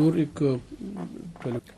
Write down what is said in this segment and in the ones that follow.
और एक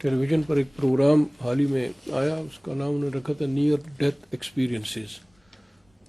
टेलीविज़न पर एक प्रोग्राम हाल ही में आया उसका नाम उन्होंने रखा था नियर डेथ एक्सपीरियंसेस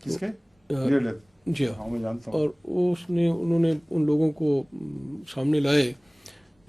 किसके? नियर जी हाँ। हाँ मैं जानता हूँ। और वो उसने उन्होंने उन लोगों को सामने लाए।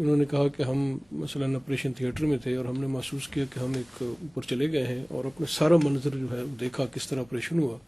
उन्होंने कहा कि हम मसलन ऑपरेशन थिएटर में थे और हमने महसूस किया कि हम एक ऊपर चले गए हैं और अपने सारा मंजर जो है देखा किस तरह ऑपरेशन हुआ।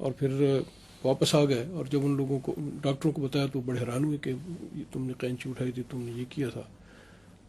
और फिर वापस आ गए और जब उन लोगों को डॉक्टरों को बताया तो बड़े हैरान हुए कि तुमने कैंची उठाई थी, तुमने ये किया था।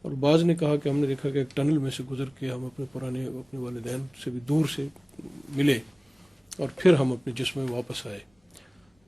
और बाज ने कहा कि हमने देखा कि एक टनल में से गुजर के हम अपने पुराने, अपने वालदेन से भी दूर से मिले और फिर हम अपने जिस्म में वापस आए।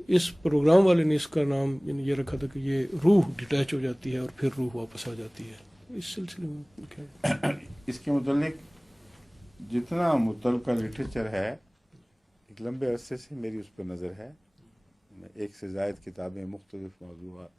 इस प्रोग्राम वाले ने इसका नाम ये रखा था कि ये रूह डिटैच हो जाती है और फिर रूह वापस आ जाती है। इस सिलसिले में क्या इसके मुतलिक जितना मुतल लिटरेचर है एक लंबे अरसे से मेरी उस पर नज़र है। मैं एक से जायद किताबें मुख्तलिफ़ मौजूद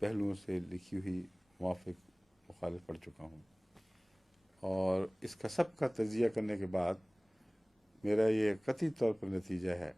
पहलुओं से लिखी हुई मुआफ़ मुखालिफ पढ़ चुका हूँ। और इसका सब का तजिया करने के बाद मेरा ये कती तौर पर नतीजा है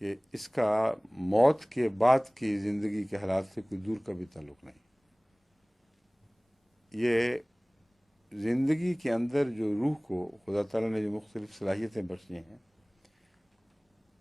कि इसका मौत के बाद की ज़िंदगी के हालात से कोई दूर का भी ताल्लुक़ नहीं। ये ज़िंदगी के अंदर जो रूह को खुदा ताला ने जो मुख्तलिफ़ सलाहियतें बख्शी हैं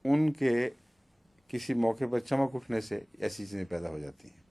उनके किसी मौके पर चमक उठने से ऐसी चीज़ें पैदा हो जाती हैं,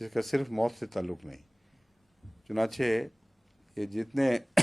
जिसका सिर्फ़ मौत से ताल्लुक़ नहीं। चुनाचे ये जितने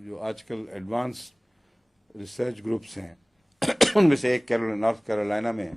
जो आजकल एडवांस रिसर्च ग्रुप्स हैं, उनमें से एक नॉर्थ कैरोलिना में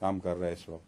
काम कर रहा है इस वक्त,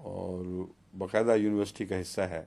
और बाकायदा यूनिवर्सिटी का हिस्सा है।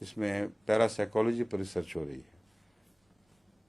इसमें पैरासाइकोलॉजी पर रिसर्च हो रही है।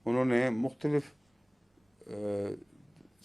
उन्होंने मुख्तलिफ़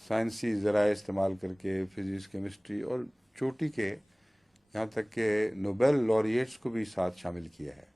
साइंसी ज़रा इस्तेमाल करके फिज़िक्स, केमिस्ट्री और चोटी के यहाँ तक के नोबेल लॉरिएट्स को भी साथ शामिल किया है।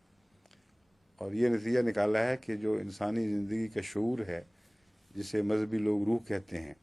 और ये नतीजा निकाला है कि जो इंसानी ज़िंदगी का शूर है, जिसे मजहबी लोग रूह कहते हैं,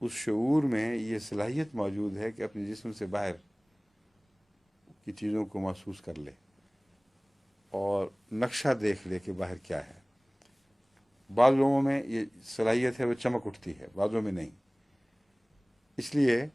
उस शूर में ये सलाहियत मौजूद है कि अपने जिस्म से बाहर की चीज़ों को महसूस कर ले और नक्शा देख ले कि बाहर क्या है। बाद लोगों में ये सलाहियत है, वो चमक उठती है, बादों में नहीं। इसलिए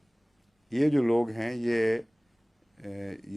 ये जो लोग हैं, ये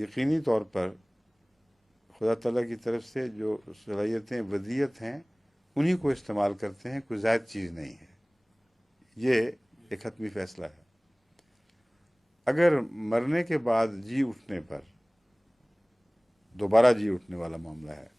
यकीनी तौर पर खुदा तला की तरफ़ से जो सलाहियतें वदियत हैं, उन्हीं को इस्तेमाल करते हैं, कोई ज़ायद चीज़ नहीं है। ये एक हतमी फैसला है। अगर मरने के बाद जी उठने पर, दोबारा जी उठने वाला मामला है,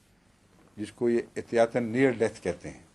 जिसको ये एहतियातन नियर डेथ कहते हैं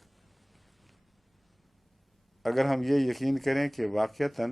अगर हम ये यकीन करें कि वाक़ता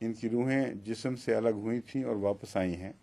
इनकी रूहें जिसम से अलग हुई थी और वापस आई हैं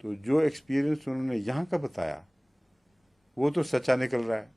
तो जो एक्सपीरियंस उन्होंने यहाँ का बताया, वो तो सच्चा निकल रहा है।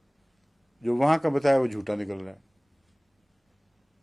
जो वहाँ का बताया, वो झूठा निकल रहा है।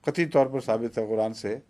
कथी तौर पर साबित है कुरान से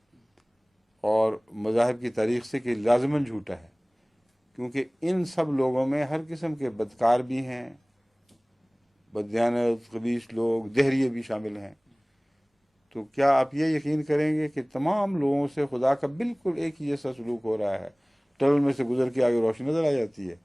और मजाहब की तारीख से कि लाजमन झूठा है, क्योंकि इन सब लोगों में हर किस्म के बदकार भी हैं, बदयानत, खबीस लोग दहरिए भी शामिल हैं। तो क्या आप ये यकीन करेंगे कि तमाम लोगों से खुदा का बिल्कुल एक ही जैसा सलूक हो रहा है? टनल में से गुजर के आगे रोशनी नज़र आ जाती है।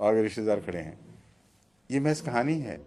आगे रिश्तेदार खड़े हैं। ये महज कहानी है।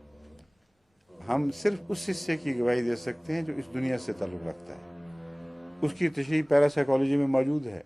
हम सिर्फ़ उस हिस्से की गवाही दे सकते हैं जो इस दुनिया से ताल्लुक़ रखता है। उसकी तशरी पैरासाइकोलॉजी में मौजूद है।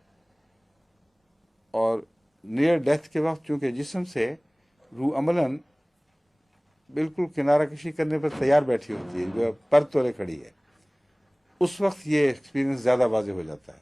और नियर डेथ के वक्त चूँकि जिसम से रूह अमलन बिल्कुल किनारा कशी करने पर तैयार बैठी होती है, जो पर तोड़े खड़ी है। उस वक्त ये एक्सपीरियंस ज़्यादा वाजे हो जाता है।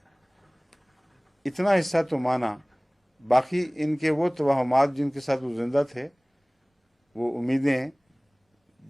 इतना हिस्सा तो माना, बाकी इनके वो तोहमात जिनके साथ वो ज़िंदा थे, वो उम्मीदें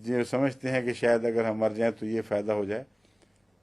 जो समझते हैं कि शायद अगर हम मर जाएँ तो ये फ़ायदा हो जाए,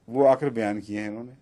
वो आकर बयान किए हैं इन्होंने।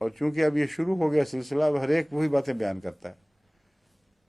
और चूँकि अब ये शुरू हो गया सिलसिला, अब हर एक वही बातें बयान करता है।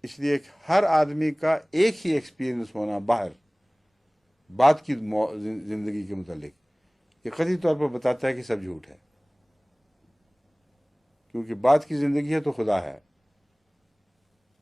इसलिए हर आदमी का एक ही एक्सपीरियंस होना बाहर, बात की ज़िंदगी के मुतालिक। ये कथी तौर पर बताता है कि सब झूठ है। क्योंकि बात की ज़िंदगी है तो खुदा है।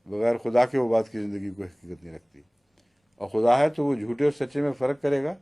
बगैर खुदा के वो बात की ज़िंदगी को हकीकत नहीं रखती। और खुदा है तो वो झूठे और सच्चे में फ़र्क करेगा।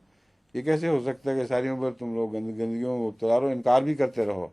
ये कैसे हो सकता है कि सारी उम्र तुम लोग गंद, गंदगियों में रहो इनकार भी करते रहो?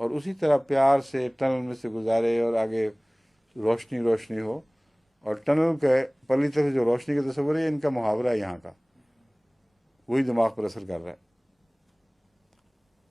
और उसी तरह प्यार से टनल में से गुजारे और आगे रोशनी रोशनी हो। और टनल के पली तरफ़ जो रोशनी का तस्वर है इनका मुहावरा है यहाँ का। वही दिमाग पर असर कर रहा है।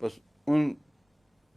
बस उन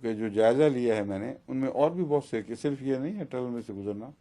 के जो जायज़ा लिया है मैंने, उनमें और भी बहुत से कि सिर्फ़ ये नहीं है टनल में से गुजरना,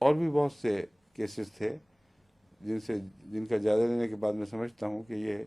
और भी बहुत से केसेस थे, जिनसे, जिनका जायजा लेने के बाद मैं समझता हूँ कि ये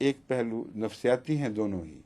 एक पहलू नफसियाती हैं दोनों ही।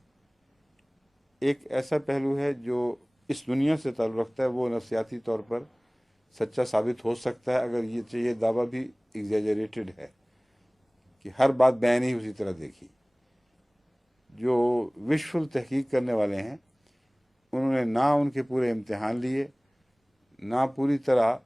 एक ऐसा पहलू है जो इस दुनिया से ताल्लुक़ रखता है, वो नफसियाती तौर पर सच्चा साबित हो सकता है, अगर ये ये दावा भी एग्जेजरेटेड है, कि हर बात बयान ही उसी तरह देखी। जो विश्वफुल तहकीक करने वाले हैं, उन्होंने ना उनके पूरे इम्तहान लिए, ना पूरी तरह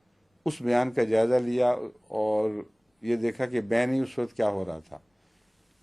उस बयान का जायज़ा लिया और ये देखा कि बैन ही उस वक्त क्या हो रहा था।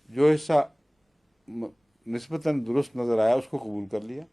जो हिस्सा नस्बता दुरुस्त नज़र आया, उसको कबूल कर लिया।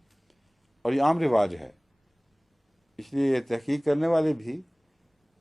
और ये आम रिवाज है। इसलिए ये तहकीक करने वाले भी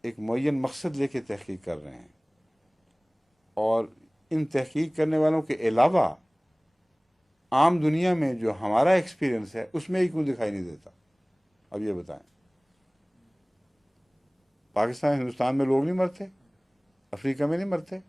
एक मुन मकसद लेके तहकीक कर रहे हैं। और इन तहकीक करने वालों के अलावा आम दुनिया में जो हमारा एक्सपीरियंस है, उसमें ही क्यों दिखाई नहीं देता? अब ये बताएँ। पाकिस्तान, हिंदुस्तान में लोग नहीं मरते? अफ्रीका में नहीं मरते?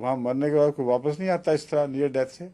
वहाँ मरने के बाद कोई वापस नहीं आता इस तरह नियर डेथ से?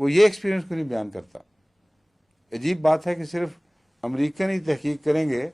वो ये एक्सपीरियंस को नहीं बयान करता? अजीब बात है कि सिर्फ़ अमेरिकन ही तहकीक करेंगे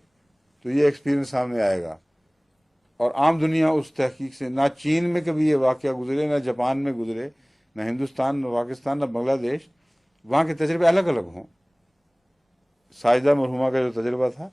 तो ये एक्सपीरियंस सामने आएगा। और आम दुनिया उस तहकीक से, ना चीन में कभी ये वाक़ गुजरे, ना जापान में गुजरे ना हिंदुस्तान, ना पाकिस्तान, ना बांग्लादेश, वहाँ के तजर्बे अलग अलग हों। साजदा मरहुमा का जो तजर्बा था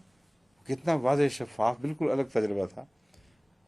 कितना वाज शफाफ, बिल्कुल अलग तजर्बा था।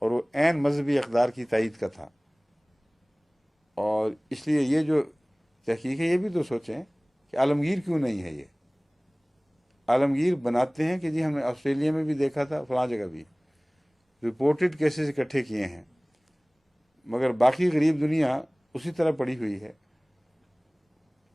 और वो एन मजहबी अकदार की तइद का था। और इसलिए ये जो तहकीक है, ये भी तो सोचें कि आलमगीर क्यों नहीं है ये? आलमगीर बनाते हैं कि जी हमने ऑस्ट्रेलिया में भी देखा था, फलां जगह भी। रिपोर्टेड केसेस इकट्ठे किए हैं। मगर बाकी गरीब दुनिया उसी तरह पड़ी हुई है।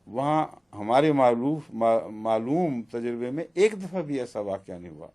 वहाँ हमारे मालूम मा, मालूम तजर्बे में एक दफ़ा भी ऐसा वाक़ नहीं हुआ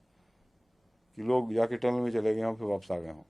कि लोग जाके टनल में चले गए हों फिर वापस आ गए हों।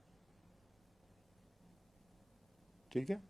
ठीक है?